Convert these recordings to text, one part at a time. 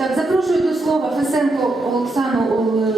Так, запрошую до слова Фесенко Олексану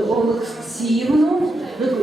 Олексіївну,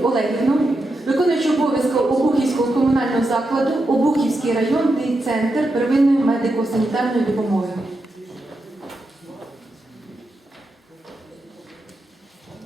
Олегівну, виконуючу обов'язки Обухівського комунального закладу, Обухівський район районний центр первинної медико-санітарної допомоги.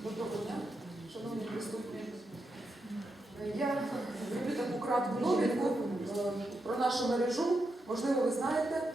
Доброго дня, шановні присутні. Я зроблю таку кратку довідку е, про нашу мережу. Можливо, ви знаєте,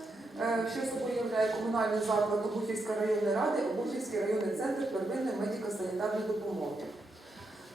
що собою являє комунальний заклад Обухівської районної ради, Обухівський районний центр первинної медико-санітарної допомоги.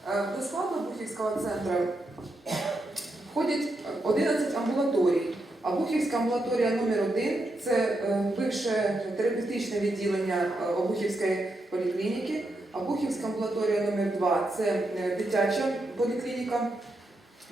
Е, До складу Обухівського центру входять 11 амбулаторій. Обухівська амбулаторія номер 1 це е, бивше терапевтичне відділення е, Обухівської поліклініки. Обухівська амбулаторія номер 2 це е, дитяча поліклініка.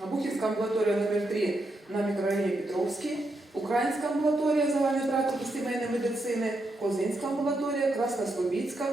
Обухівська амбулаторія номер 3 на мікрорайоні Петровський. Українська амбулаторія загальної практики сімейної медицини, Козинська амбулаторія, Краснослобідська,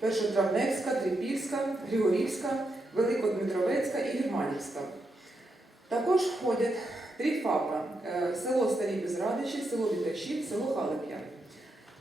Першотравневська, Трипільська, Григорівська, Великодмитровецька і Германівська. Також входять три ФАПа е, село Старі Безрадичі, село Вітачів, село Халеп'я.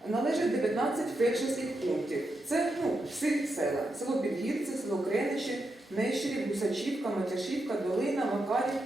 Належить 19 фельдшерських пунктів. Це ну, всі села. Село Підгірці, село Креничі, Нещерів, Гусачівка, Матяшівка, Долина, Макарів,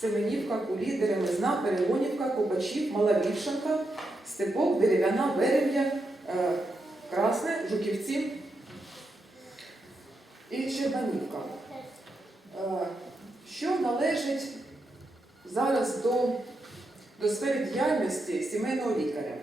Семенівка, Кулі, Деремезна, Перегонівка, Копачів, Мала Віршанка, Степок, Дерев'яна, Верем'я, е, Красне, Жуківці і Щербанівка. Е, Що належить зараз до, до сфери діяльності сімейного лікаря?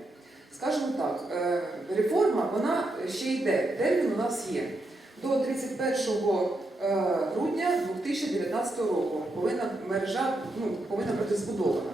Скажімо так, е, реформа вона ще йде. Термін у нас є. До 31 е, грудня 2019 року повинна мережа ну, повинна бути збудована.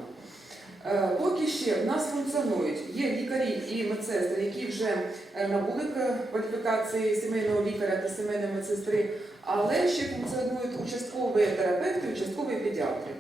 Е, Поки ще в нас функціонують є лікарі і медсестри, які вже е, набули кваліфікації сімейного лікаря та сімейної медсестри, але ще функціонують участкові терапевти, участкові педіатри.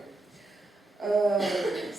Е,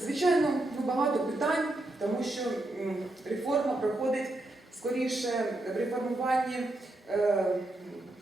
Звичайно, ну, багато питань, тому що реформа проходить скоріше в реформуванні е,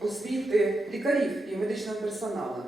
освіти лікарів і медичного персоналу.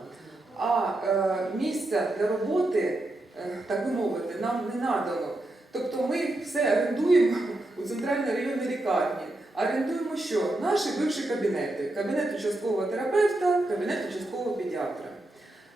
А е, місця для роботи, е, так би мовити, нам не надано. Тобто ми все орендуємо у центральній районній лікарні. Орендуємо що? Наші бивші кабінети. Кабінет участкового терапевта, кабінет участкового педіатра.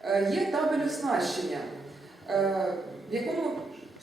Е, Є табель оснащення, е, в якому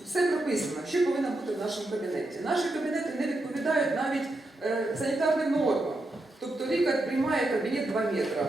все прописано, що повинно бути в нашому кабінеті. Наші кабінети не відповідають навіть е, санітарним нормам. Тобто лікар приймає кабінет 2 метри.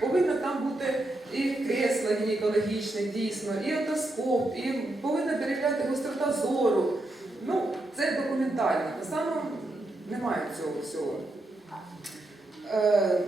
Повинно там бути і кресло гінекологічне, дійсно, і отоскоп, і повинна перевіряти гострота зору. Ну, це документально. На самому немає цього всього. Е,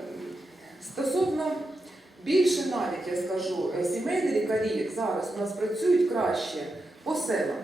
стосовно більше навіть я скажу, е, сімейні лікарі зараз у нас працюють краще по селам.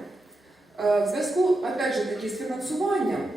Е, В зв'язку, опять же таки, з фінансуванням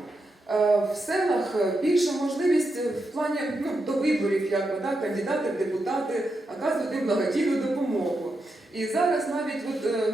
в селах е, більша можливість е, в плані ну, до виборів, як би, так, кандидати депутати оказувати їм благодійну допомогу. І зараз навіть от, е,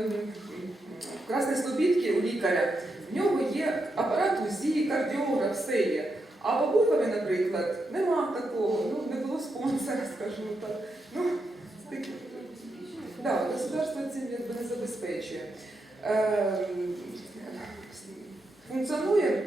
в Красній Слобідці у лікаря в нього є апарат УЗІ, кардіограф, все є. А в Обухові, наприклад, нема такого, ну не було спонсора, скажімо так. Ну. Да, государство цим якби не забезпечує. Ем, Функціонує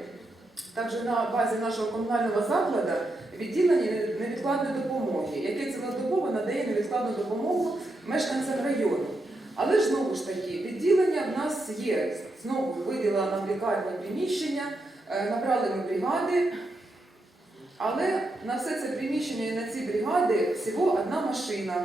також на базі нашого комунального закладу відділення невідкладної допомоги, яке цілодобово надає невідкладну допомогу мешканцям району. Але ж знову ж таки, відділення в нас є. Знову виділила нам лікарня приміщення, е, набрали ми бригади. Але на все це приміщення і на ці бригади всього одна машина.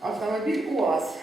Автомобіль УАЗ.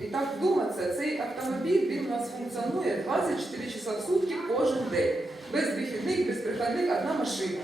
І так вдуматися, цей автомобіль він у нас функціонує 24 часа в сутки кожен день. Без вихідних, без приходних, одна машина.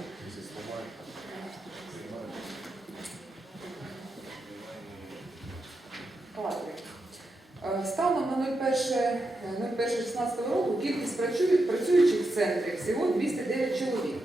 Е, Станом на 01.16 року кількість працю- працюючих центрів всього 209 чоловік.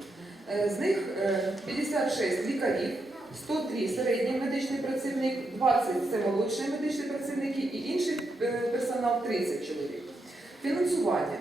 Е, З них е, 56 лікарів, 103 середній медичний працівник, 20 це молодші медичні працівники і інший е, персонал 30 чоловік. Фінансування.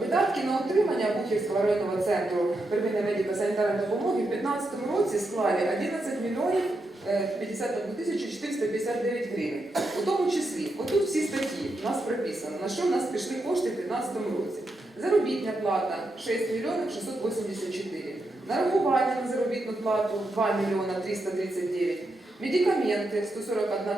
Видатки на отримання Бухівського районного центру первинної медико-санітарної допомоги в 2015 році склали 11 мільйонів е, 51 тисячу 459 гривень. У тому числі, отут всі статті у нас прописано, на що в нас пішли кошти в 2015 році. Заробітня плата 6 мільйонів 684. Нарахування на заробітну плату 2 мільйона 339. Медикаменти 141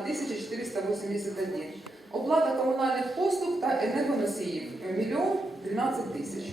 тисяча 481. Оплата комунальних послуг та енергоносіїв 1 мільйон 12 тисяч.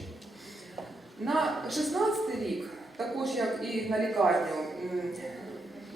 На 16 рік, також як і на лікарню,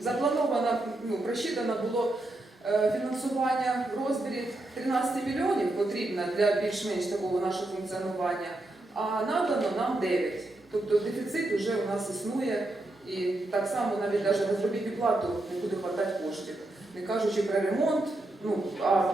заплановано, ну, просчитано було е, фінансування в розмірі 13 мільйонів потрібно для більш-менш такого нашого функціонування, а надано нам 9. Тобто дефіцит вже у нас існує, і так само навіть навіть на заробітну плату не буде вистачати коштів. Не кажучи про ремонт, ну а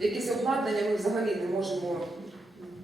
якісь обладнання ми взагалі не можемо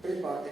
придбати.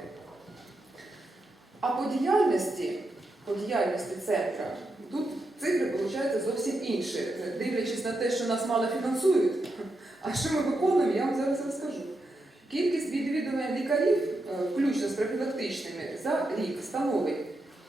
А по діяльності, по діяльності центра, тут цифри виходять зовсім інші, дивлячись на те, що нас мало фінансують. А що ми виконуємо, я вам зараз розкажу. Кількість відвідувань лікарів, е, включно з профілактичними, за рік становить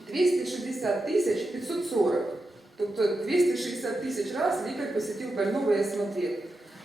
260 тисяч 540. Тобто 260 тисяч раз лікар посетив больного и осмотрел.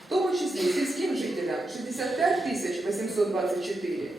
В тому числі сільським жителям 65 тисяч 824,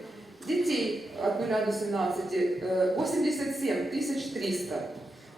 дітей від 0 до 17 е, 87 тисяч 300.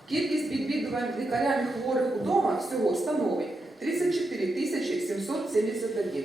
Кількість відвідувань лікарями хворих удома всього становить 34 тисячі 771.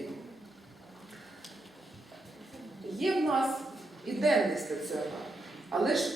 Є в нас і денний стаціонар, але ж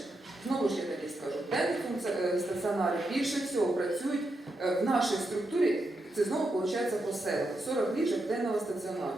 знову ж я таки скажу, функці- е, стаціонари більше всього працюють е, в нашій структурі, це знову виходить по селах, 40 ліжок денного стаціонару.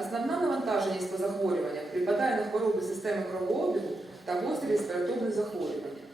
Основна навантаженість по захворюваннях припадає на хвороби системи кровообігу та гострі респіраторні захворювання.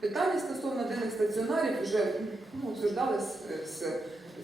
Питання стосовно денних стаціонарів вже ну, обсуждали з, з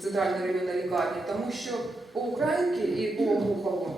центральної районної лікарні, тому що по Українці і по Глухову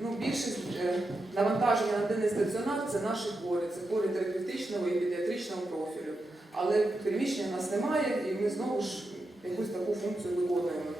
ну, більшість е, навантаження на денний стаціонар це наші хворі, це хворі терапевтичного і педіатричного профілю. Але приміщення в нас немає, і ми знову ж якусь таку функцію виконуємо.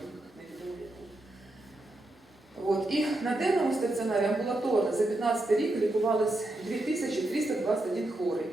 От. І на денному стаціонарі амбулаторно за 15 рік лікувалось 2321 хворий.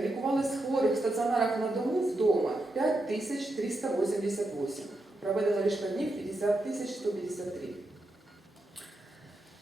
Лікувалось хворих в стаціонарах на дому вдома 5388. Проведено ліжкоднів 50 153.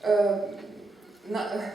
Е, на, е,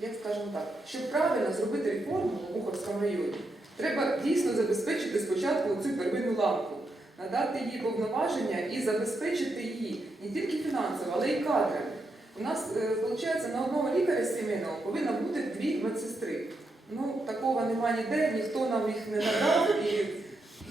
як скажемо так, щоб правильно зробити реформу в Муховському районі, треба дійсно забезпечити спочатку цю первинну ламку, надати їй повноваження і забезпечити її не тільки фінансово, але й кадрами. У нас, виходить, на одного лікаря сімейного повинно бути дві медсестри. Ну, такого нема ніде, ніхто нам їх не надав і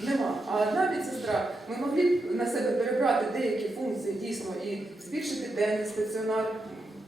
нема. А одна медсестра, ми могли б на себе перебрати деякі функції дійсно і збільшити денний стаціонар,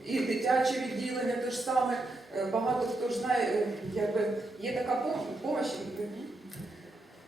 і дитяче відділення те ж саме. Е, Багато хто ж знає, е, якби є така допомога,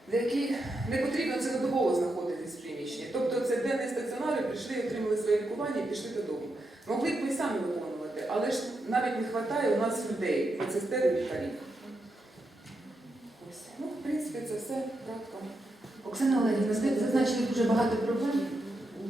для якій не потрібно цілодобово знаходитись в приміщенні. Тобто це денний стаціонар, прийшли, отримали своє лікування і пішли додому. Могли б ми і самі виконувати, але ж навіть не вистачає у нас людей, медсестер і лікарів. Принципі, це все кратко. Оксана Олегівна, ви зазначили дуже багато проблем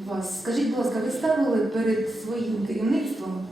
у вас. Скажіть, будь ласка, ви ставили перед своїм керівництвом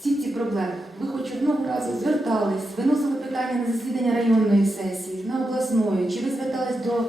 всі ці проблеми? Ви хоч одного разу звертались, виносили питання на засідання районної сесії, на обласної, чи ви звертались до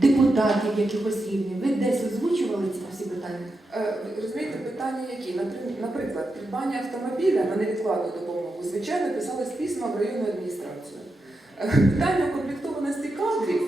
депутатів якихось рівнів? Ви десь озвучували ці всі питання? Е, Розумієте, питання які? Напри- Наприклад, придбання автомобіля на невідкладну допомогу, звичайно, писалось письма в районну адміністрацію. Питання укомплектованості кадрів,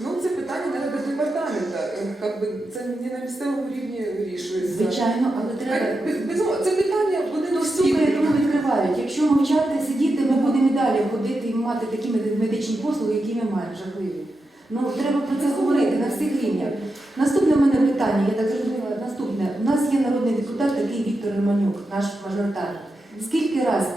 ну це питання навіть департамента. Е, Как би, це не на місцевому рівні вирішується. Звичайно, але треба. без- безумовно, Це питання вони до всіх. Тому відкривають. Якщо мовчати, сидіти, ми будемо і далі ходити і мати такі медичні послуги, які ми маємо, жахливі. Ну, треба про це говорити на всіх рівнях. Наступне в мене питання, я так зрозуміла, наступне. У нас є народний депутат, такий Віктор Романюк, наш мажоритарник. Скільки раз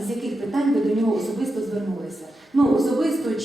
і з яких питань ви до нього? Ну, особисто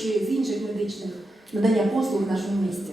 чи з інших медичних надання послуг в нашому місті?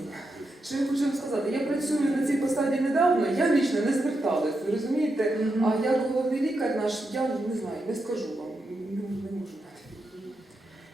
Що я хочу вам сказати? Я працюю на цій посаді недавно, я лічно не зверталась, ви розумієте? Мгм. А як головний лікар наш, я не знаю, не скажу вам, не, можу.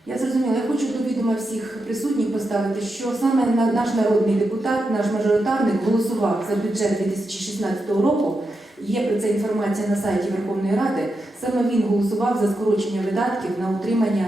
Я зрозуміла, я хочу до відома всіх присутніх поставити, що саме наш народний депутат, наш мажоритарник голосував за бюджет 2016 року. Є про це інформація на сайті Верховної Ради. Саме він голосував за скорочення видатків на утримання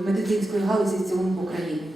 медицинської галузі в цілому в Україні.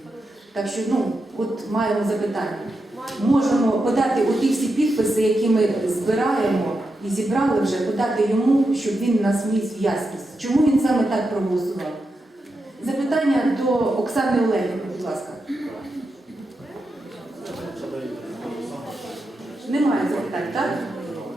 Так що, ну, от маємо запитання. Можемо подати оті всі підписи, які ми збираємо і зібрали вже подати йому, щоб він нас вніс в ясність. Чому він саме так проголосував? Запитання до Оксани Олегівни, будь ласка. Немає запитань, так?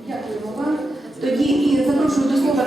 Дякуємо вам. Тоді і запрошую до слова